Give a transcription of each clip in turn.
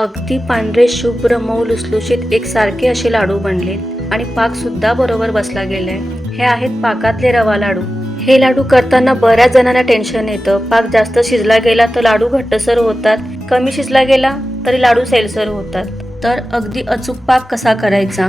अगदी पांढरे शुभ्र मऊ लुसलुशीत एकसारखे असे लाडू बनलेत आणि पाक सुद्धा बरोबर बसला गेलाय. हे आहेत पाकातले रवा लाडू. हे लाडू करताना बऱ्याच जणांना टेन्शन येतं. पाक जास्त शिजला गेला तर लाडू घट्टसर होतात. कमी शिजला गेला तरी लाडू सैलसर होतात. तर अगदी अचूक पाक कसा करायचा?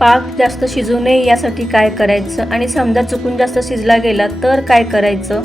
पाक जास्त शिजू नये यासाठी काय करायचं? आणि समजा चुकून जास्त शिजला गेला तर काय करायचं?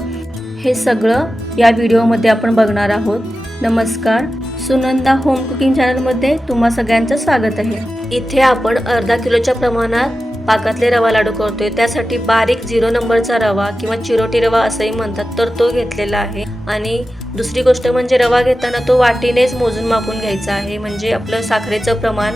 हे सगळं या व्हिडिओमध्ये आपण बघणार आहोत. नमस्कार. सुनंदा होम कुकिंग चॅनलमध्ये तुम्हा सगळ्यांचं स्वागत आहे. इथे आपण अर्धा किलोच्या प्रमाणात पाकातले रवा लाडू करतोय. त्यासाठी बारीक झिरो नंबरचा रवा किंवा चिरोटी रवा असंही म्हणतात तर तो घेतलेला आहे. आणि दुसरी गोष्ट म्हणजे रवा घेताना तो वाटीनेच मोजून मापून घ्यायचा आहे. म्हणजे आपलं साखरेचं प्रमाण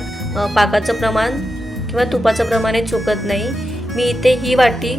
पाकाचं प्रमाण किंवा तुपाचं प्रमाण हे चुकत नाही. मी इथे ही वाटी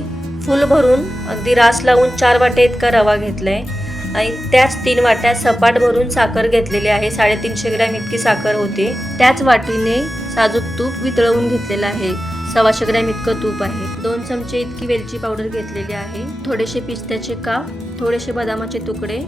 फुल भरून अगदी रास लावून चार वाटे इतका रवा घेतला आहे आणि त्याच तीन वाट्या सपाट भरून साखर घेतलेली आहे. साडेतीनशे ग्रॅम इतकी साखर होते. त्याच वाटीने साजूक तूप वितळवून घेतलेलं आहे. सव्वाशे ग्रॅम इतकं तूप आहे. दोन चमचे इतकी वेलची पावडर घेतलेली आहे. थोडेसे पिस्त्याचे काप थोडेसे बदामाचे तुकडे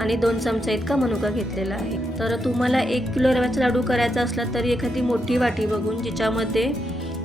आणि दोन चमचा इतका मनुका घेतलेला आहे. तर तुम्हाला एक किलो रव्याचा लाडू करायचा असला तरी एखादी मोठी वाटी बघून जिच्यामध्ये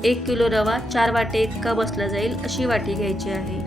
एक किलो रवा चार वाटे इतका बसला जाईल अशी वाटी घ्यायची आहे.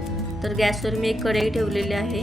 तर गॅसवर मी एक कढई ठेवलेली आहे.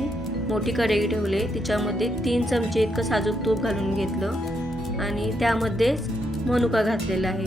मोठी कढई ठेवले. तिच्यामध्ये तीन चमचे इतकं साजूक तूप घालून घेतलं आणि त्यामध्येच मनुका घातलेला आहे.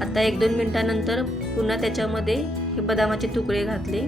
आता एक दोन मिनटानंतर पुन्हा त्याच्यामध्ये हे बदामाचे तुकडे घातले.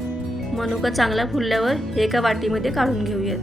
मनुका चांगला फुलल्यावर एका वाटीमध्ये काढून घेऊयात.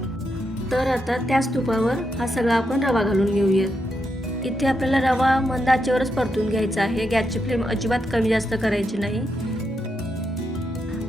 तर आता त्याच तुपावर हा सगळा आपण रवा घालून घेऊयात. इथे आपल्याला रवा मंद आचेवरच परतून घ्यायचा आहे. गॅसची फ्लेम अजिबात कमी जास्त करायची नाही.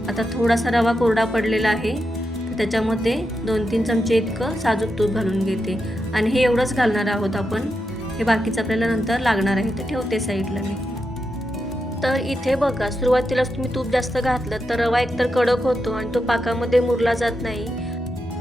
आता थोडासा रवा कोरडा पडलेला आहे. त्याच्यामध्ये दोन तीन चमचे इतकं साजूक तूप घालून घेते. आणि हे एवढंच घालणार आहोत आपण. हे बाकीचं आपल्याला नंतर लागणार आहे. ते ठेवते साईडला मी. तर इथे बघा सुरुवातीलाच तुम्ही तूप जास्त घातलं तर रवा एकतर कडक होतो आणि तो पाकामध्ये मुरला जात नाही.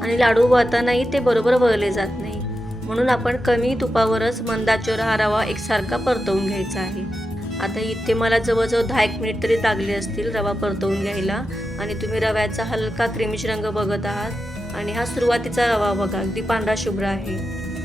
आणि लाडू वळतानाही ते बरोबर वळले जात नाही. म्हणून आपण कमी तुपावरच मंदाचोर हा रवा एकसारखा परतवून घ्यायचा आहे. आता इथे मला जवळजवळ दहा एक मिनिट तरी लागले असतील रवा परतवून घ्यायला. आणि तुम्ही रव्याचा हलका क्रिमिश रंग बघत आहात. आणि हा सुरुवातीचा रवा बघा अगदी पांढरा शुभ्र आहे.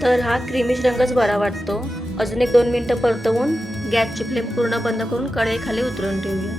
तर हा क्रिमिश रंगच बरा वाटतो. अजून एक दोन मिनटं परतवून गॅसची फ्लेम पूर्ण बंद करून कढई खाली उतरवून ठेवूया.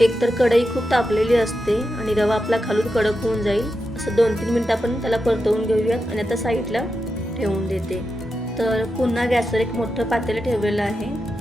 एकतर कढई खूप तापलेली असते आणि रवा आपला खालून कडक होऊन जाईल. असं दोन तीन मिनटं आपण त्याला परतवून घेऊयात आणि आता साईडला ठेवून देते. तर पुन्हा गॅसवर एक मोठं पातेलं ठेवलेलं आहे.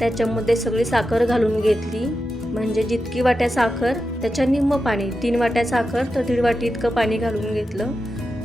त्याच्यामध्ये सगळी साखर घालून घेतली. म्हणजे जितकी वाट्या साखर त्याच्या निम्म पाणी तीन वाट्या साखर तर दीड वाटी इतकं पाणी घालून घेतलं.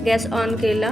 गॅस ऑन केला.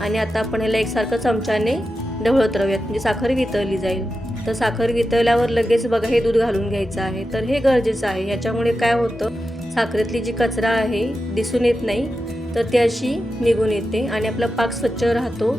आणि आता आपण ह्याला एकसारखं चमच्याने ढवळत राहूयात. म्हणजे साखर वितळली जाईल. तर साखर वितळल्यावर लगेच बघा हे दूध घालून घ्यायचं आहे. तर हे गरजेचं आहे. याच्यामुळे काय होतं साखरेतली जी कचरा आहे दिसून येत नाही. तर ती अशी निघून येते. आणि आपला पाक स्वच्छ राहतो.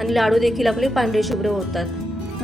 आणि लाडू देखील आपले पांढरे शुभ्र होतात.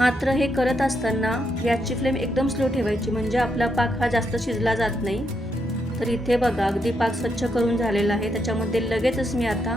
मात्र हे करत असताना गॅसची फ्लेम एकदम स्लो ठेवायची. म्हणजे आपला पाक हा जास्त शिजला जात नाही. तर इथे बघा अगदी पाक स्वच्छ करून झालेला आहे. त्याच्यामध्ये लगेचच मी आता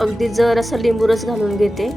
अगदी जर असं लिंबू रस घालून घेते.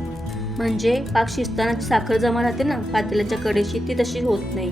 म्हणजे पाक शिजताना साखर जमा राहते ना पातेल्याच्या कडेशी ती तशी होत नाही.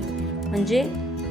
म्हणजे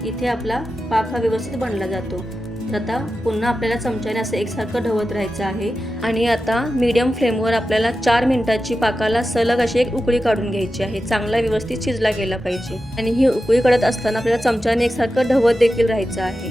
इथे आपला पाक हा व्यवस्थित बनला जातो. तर आता पुन्हा आपल्याला चमच्याने असं एकसारखं ढवत राहायचं आहे. आणि आता मीडियम फ्लेमवर आपल्याला चार मिनिटाची पाकाला सलग अशी एक उकळी काढून घ्यायची आहे. चांगला व्यवस्थित शिजला गेला पाहिजे. आणि ही उकळी काढत असताना आपल्याला चमच्याने एकसारखं ढवत देखील राहायचं आहे.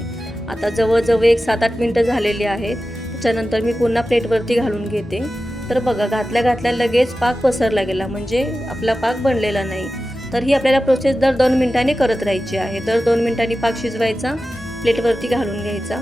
आता जवळजवळ एक सात आठ मिनटं झालेली आहेत. त्याच्यानंतर मी पुन्हा प्लेटवरती घालून घेते. तर बघा घातल्या घातल्या लगेच पाक पसरला गेला. म्हणजे आपला पाक बनलेला नाही. तर ही आपल्याला प्रोसेस दर दोन मिनिटांनी करत राहायची आहे. दर दोन मिनिटांनी पाक शिजवायचा. प्लेटवरती घालून घ्यायचा.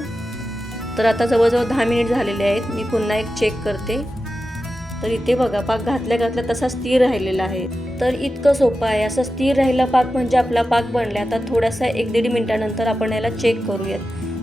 तर आता जवळजवळ दहा मिनिट झालेले आहेत. मी पुन्हा एक चेक करते. तर इथे बघा पाक घातल्या घातल्या तसा स्थिर राहिलेला आहे. तर इतकं सोपं आहे. असं स्थिर राहिला पाक म्हणजे आपला पाक बनला आता थोडासा एक दीड मिनिटानंतर आपण याला चेक करूयात.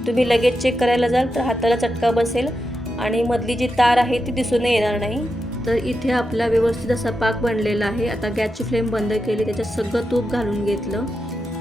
तुम्ही लगेच चेक करायला जाल तर हाताला चटका बसेल आणि मधली जी तार आहे ती दिसून येणार नाही. तर इथे आपला व्यवस्थित असा पाक बनलेला आहे. आता गॅसची फ्लेम बंद केली. त्याच्यात सगळं तूप घालून घेतलं.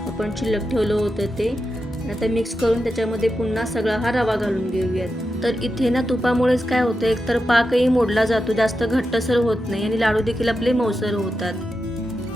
आपण शिल्लक ठेवलं होतं ते. नंतर मिक्स करून त्याच्यामध्ये पुन्हा सगळा हा रवा घालून घेऊयात. तर इथे ना तुपामुळेच काय होतं एकतर पाकही मोडला जातो जास्त घट्टसर होत नाही आणि लाडू देखील आपले मौसर होतात.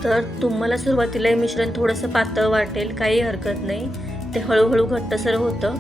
तर तुम्हाला सुरुवातीला हे मिश्रण थोडंसं पातळ वाटेल काही हरकत नाही. ते हळूहळू घट्टसर होतं.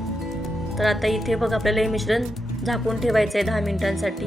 तर आता इथे बघ आपल्याला हे मिश्रण झाकून ठेवायचं आहे दहा मिनिटांसाठी.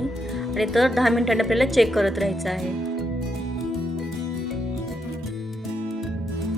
आणि तर दहा मिनिटांनी आपल्याला चेक करत राहायचं आहे.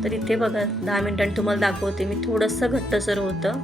तर इथे बघा दहा मिनिटांनी तुम्हाला दाखवते मी. थोडंसं घट्टसर होतं.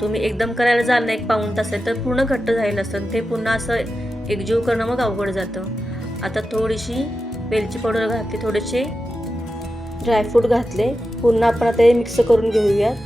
तुम्ही एकदम करायला जाल ना एक पाऊण तास आहे तर पूर्ण घट्ट झालेलं असतं ते पुन्हा असं एकजीव करणं मग अवघड जातं. आता थोडीशी वेलची पावडर घातली थोडेसे ड्रायफ्रूट घातले. पुन्हा आपण आता हे मिक्स करून घेऊयात.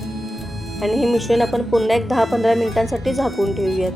आणि हे मिश्रण आपण पुन्हा एक दहा पंधरा मिनिटांसाठी झाकून ठेवूयात.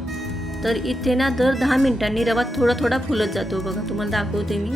तर इथे ना दर दहा मिनिटांनी रवा थोडा थोडा फुलत जातो बघा तुम्हाला दाखवते मी.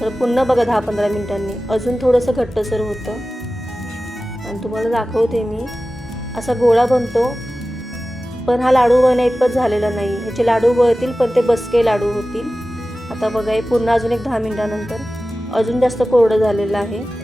तर पुन्हा बघा दहा पंधरा मिनिटांनी. अजून थोडंसं घट्टसर होतं. आणि तुम्हाला दाखवते मी. असा गोळा बनतो. पण हा लाडू बनण्या इतपत झालेला नाही. ह्याचे लाडू वळतील पण ते बसके लाडू होतील. आता बघा हे पुन्हा अजून एक दहा मिनिटानंतर. अजून जास्त कोरडं झालेलं आहे.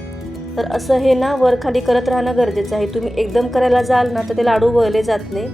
तर असं हे ना वर खाली करत राहणं गरजेचं आहे. तुम्ही एकदम करायला जाल ना तर ते लाडू वळले जात नाही.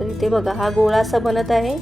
तर इथे बघा हा गोळा असा बनत आहे.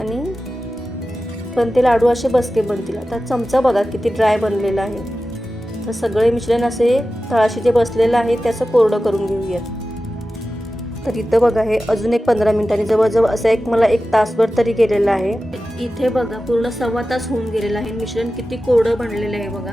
आणि पण ते लाडू असे बसके बनतील. आता चमचा बघा किती ड्राय बनलेला आहे. तर सगळे मिश्रण असे तळाशी जे बसलेलं आहे त्याचं कोरडं करून घेऊयात तर इथं बघा हे अजून एक पंधरा मिनिटांनी जवळजवळ असं एक मला एक तासभर तरी गेलेला आहे. इथे बघा पूर्ण सव्वा तास होऊन गेलेला आहे. मिश्रण किती कोरडं बनलेलं आहे बघा.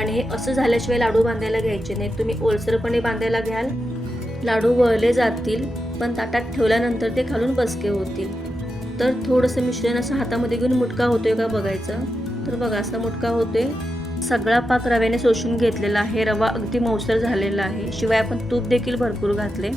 आणि हे असं झाल्याशिवाय लाडू बांधायला घ्यायचे नाही तुम्ही ओलसरपणे बांधायला घ्याल. लाडू वळले जातील पण ताटात ठेवल्यानंतर ते खालून बसके होतील. तर थोडंसं मिश्रण असं हातामध्ये घेऊन मुटका होतोय का बघायचं. तर बघा असा मुटका होतोय. सगळा पाक रव्याने शोषून घेतलेला आहे. रवा अगदी मौसर झालेला आहे. शिवाय आपण तूप देखील भरपूर घातले.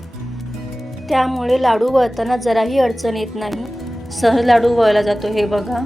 त्यामुळे लाडू वळताना जराही अडचण येत नाही. सहज लाडू वळला जातो हे बघा.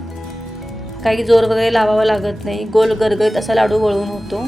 काही जोर वगैरे लावावा लागत नाही. गोल गरगरीत असा लाडू वळून होतो.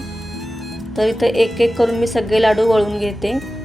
तर इथं एक एक करून मी सगळे लाडू वळून घेते.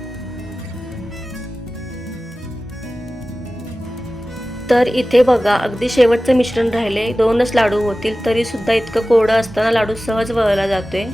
तर इथे बघा अगदी शेवटचं मिश्रण राहिले. दोनच लाडू होतील तरी सुद्धा इतकं कोरडं असताना लाडू सहज वळला जातोय.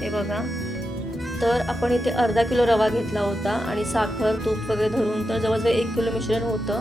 हे बघा. तर आपण इथे अर्धा किलो रवा घेतला होता आणि साखर तूप वगैरे धरून तर जवळजवळ एक किलो मिश्रण होतं.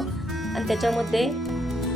आणि त्याच्यामध्ये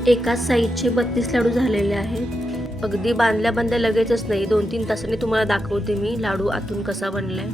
एकाच साईजचे बत्तीस लाडू झालेले आहेत. अगदी बांधल्या बांधल्या लगेचच नाही दोन तीन तासांनी तुम्हाला दाखवते मी लाडू आतून कसा बनलाय.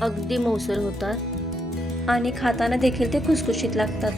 अगदी मौसर होतात. आणि खाताना देखील ते खुसखुशीत लागतात.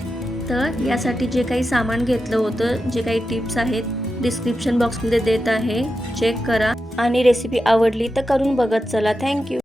तर यासाठी जे काही सामान घेतलं होतं जे काही टिप्स आहेत डिस्क्रिप्शन बॉक्समध्ये देत आहे. चेक करा. आणि रेसिपी आवडली तर करून बघत चला. थँक्यू